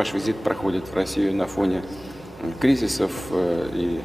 ваш визит проходит в Россию на фоне кризисов, э, и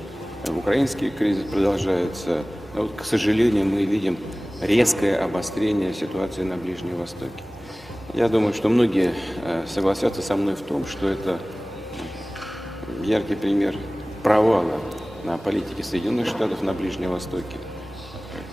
украинский кризис продолжается. Но вот, к сожалению, мы видим резкое обострение ситуации на Ближнем Востоке. Я думаю, что многие э, согласятся со мной в том, что это яркий пример провала на политике Соединенных Штатов на Ближнем Востоке,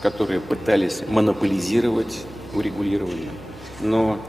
которые пытались монополизировать урегулирование, но,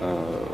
э,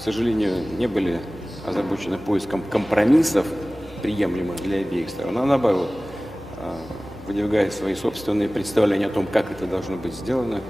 к сожалению, не были озабочены поиском компромиссов, приемлемых для обеих сторон, а наоборот, выдвигая свои собственные представления о том, как это должно быть сделано,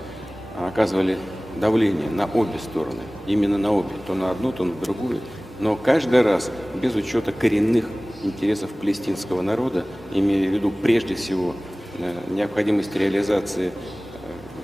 оказывали давление на обе стороны, именно на обе, то на одну, то на другую, но каждый раз без учета коренных интересов палестинского народа, имея в виду прежде всего э, необходимость реализации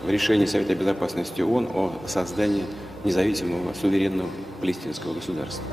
э, решения Совета Безопасности ООН о создании независимого суверенного палестинского государства.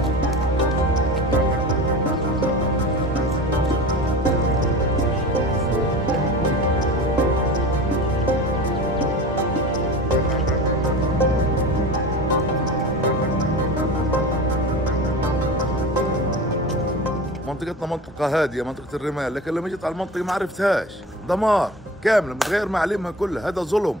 منطقتنا منطقة هادية منطقة الرمال لكن لما جيت على المنطقة ما عرفتهاش. دمار كامل من غير معلمها كلها. هذا ظلم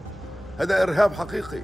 هذا إرهاب حقيقي.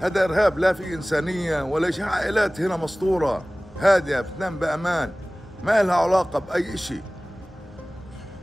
هذا إرهاب لا في إنسانية ولا شيء. عائلات هنا مسطورة هادية بتنام بأمان. ما لها علاقة بأي شيء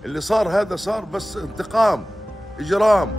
اللي صار هذا صار بس انتقام إجرام.